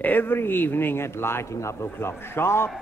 Every evening at lighting up o'clock sharp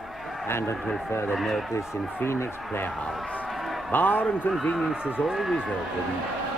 and until further notice in Phoenix Playhouse. Bar and convenience is always open.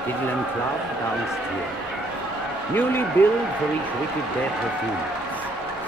Diddlem Club downstairs. Newly built for each wicked day perfumes.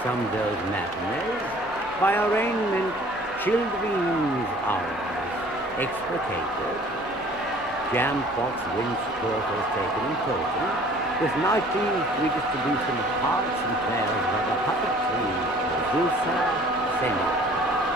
Some those matinees. By arrangement, children's hours. Exploitated. Jam pots, winch quarters taken in total. With nightly redistribution of parts and players by the puppetry Medusa Senior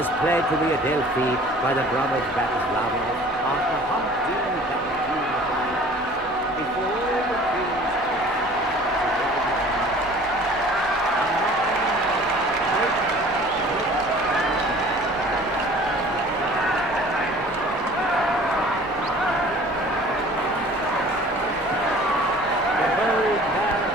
as played to the Adelphi by the brothers Bratislavoff after Humpty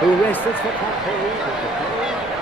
Who wrestles for Hole?